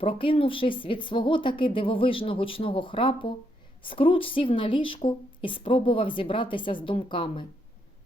Прокинувшись від свого таки дивовижно гучного храпу, Скрудж сів на ліжку і спробував зібратися з думками.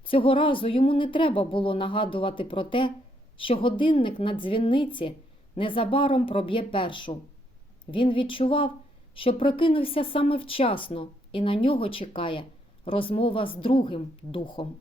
Цього разу йому не треба було нагадувати про те, що годинник на дзвінниці незабаром проб'є першу. Він відчував, що прокинувся саме вчасно, і на нього чекає розмова з другим духом.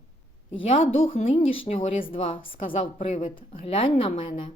Я дух нинішнього різдва, сказав привид, глянь на мене.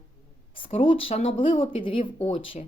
Скрудж шанобливо підвів очі.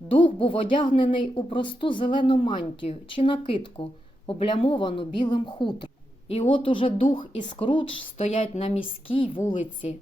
Дух був одягнений у просту зелену мантію чи накидку, облямовану білим хутром. І от уже дух і Скрудж стоять на міській вулиці.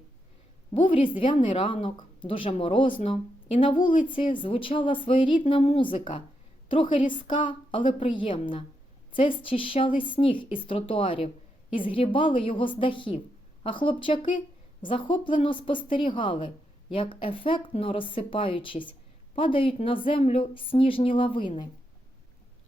Був різдвяний ранок, дуже морозно, і на вулиці звучала своєрідна музика, трохи різка, але приємна. Це зчищали сніг із тротуарів і згрібали його з дахів, а хлопчаки захоплено спостерігали, як ефектно розсипаючись, падають на землю сніжні лавини.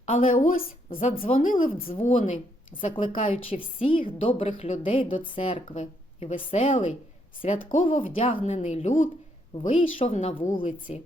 Але ось задзвонили в дзвони, закликаючи всіх добрих людей до церкви, і веселий, святково вдягнений люд вийшов на вулиці.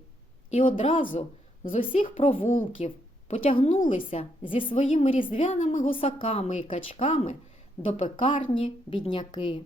І одразу з усіх провулків потягнулися зі своїми різдвяними гусаками і качками до пекарні бідняки.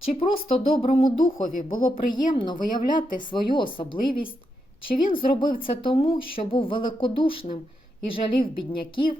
Чи просто доброму духові було приємно виявляти свою особливість, чи він зробив це тому, що був великодушним і жалів бідняків,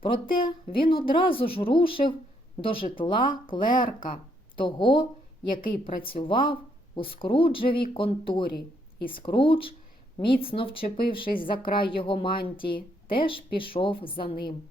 проте він одразу ж рушив до житла клерка, того, який працював у Скруджевій конторі, і Скрудж, міцно вчепившись за край його мантії, теж пішов за ним.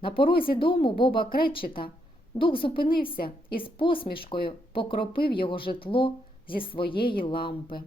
На порозі дому Боба Кречета дух зупинився і з посмішкою покропив його житло зі своєї лампи.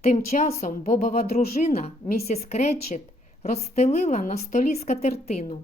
Тим часом Бобова дружина, місіс Кречет, розстелила на столі скатертину.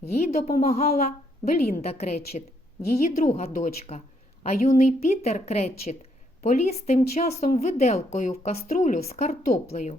Їй допомагала Белінда Кречет, її друга дочка, а юний Пітер Кречет поліз тим часом виделкою в каструлю з картоплею.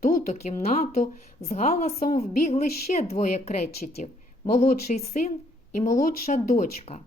Тут у кімнату з галасом вбігли ще двоє кречетів молодший син і молодша дочка.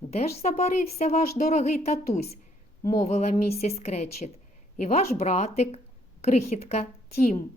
Де ж забарився ваш дорогий татусь? мовила місіс Кречет, і ваш братик, крихітка Тім.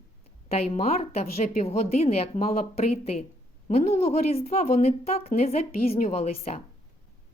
Та й Марта вже півгодини як мала б прийти. Минулого різдва вони так не запізнювалися.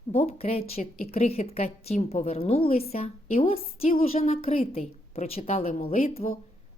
Боб Кречет і крихітка Тім повернулися, і ось стіл уже накритий. Прочитали молитву.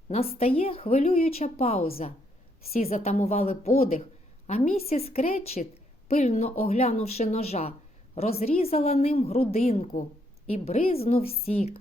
Настає хвилююча пауза. Всі затамували подих, а місіс Кречет, пильно оглянувши ножа, розрізала ним грудинку і бризнув сік,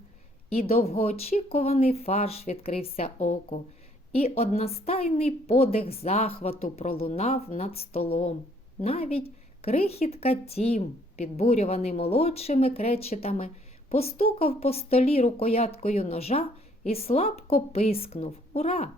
і довгоочікуваний фарш відкрився оку, і одностайний подих захвату пролунав над столом. Навіть крихітка Тім, підбурюваний молодшими кречетами, постукав по столі рукояткою ножа і слабко пискнув Ура!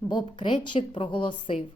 Боб Кречет проголосив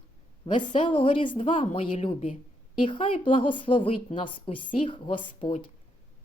Веселого Різдва, мої любі, і хай благословить нас усіх Господь.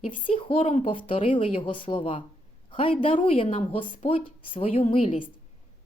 І всі хором повторили його слова. Хай дарує нам Господь свою милість,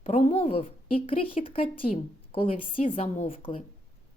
промовив і крихітка Тім, коли всі замовкли.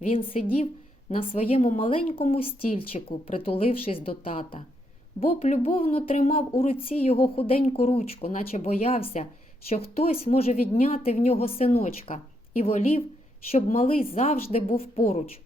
Він сидів на своєму маленькому стільчику, притулившись до тата. Боб любовно тримав у руці його худеньку ручку, наче боявся, що хтось може відняти в нього синочка, і волів, щоб малий завжди був поруч.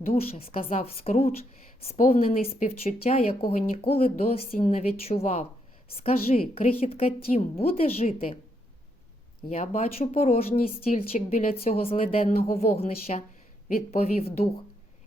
Душе, сказав Скрудж, сповнений співчуття, якого ніколи досі не відчував. Скажи, крихітка Тім буде жити? Я бачу порожній стільчик біля цього злиденного вогнища, відповів дух,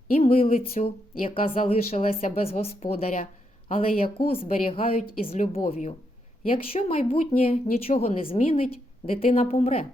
і милицю, яка залишилася без господаря, але яку зберігають із любов'ю. Якщо майбутнє нічого не змінить, дитина помре.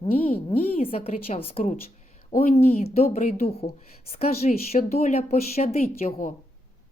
Ні, ні, закричав Скрудж. О, ні, добрий духу, скажи, що доля пощадить його.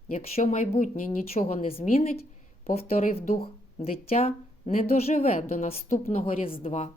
Якщо майбутнє нічого не змінить, повторив дух, дитя не доживе до наступного різдва.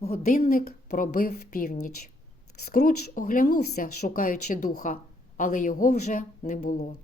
Годинник пробив північ. Скрудж оглянувся, шукаючи духа, але його вже не було.